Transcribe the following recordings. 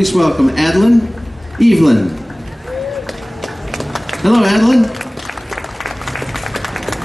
Please welcome Adlynn Eveland. Hello, Adlynn.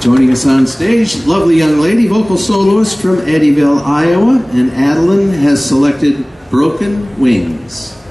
Joining us on stage, lovely young lady, vocal soloist from Eddyville, Iowa, and Adlynn has selected Broken Wings.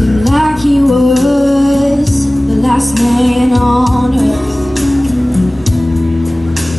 Like he was the last man on earth.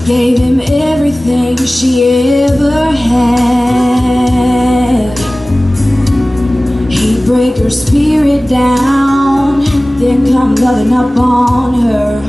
Gave him everything she ever had. He'd break her spirit down, then come loving up on her.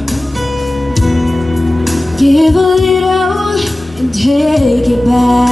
Give a little and take it back.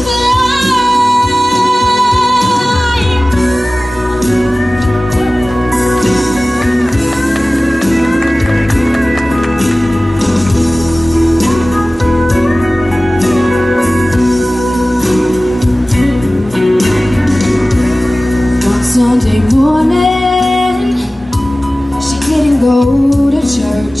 Go to church.